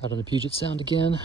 Out on the Puget Sound again.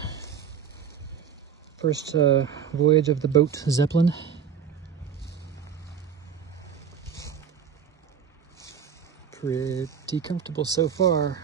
First uh, voyage of the BŌTE Zeppelin. Pretty comfortable so far.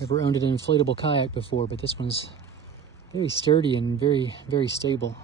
Never owned an inflatable kayak before, but this one's very sturdy and very, very stable.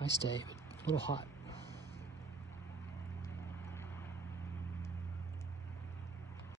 Nice day, but a little hot.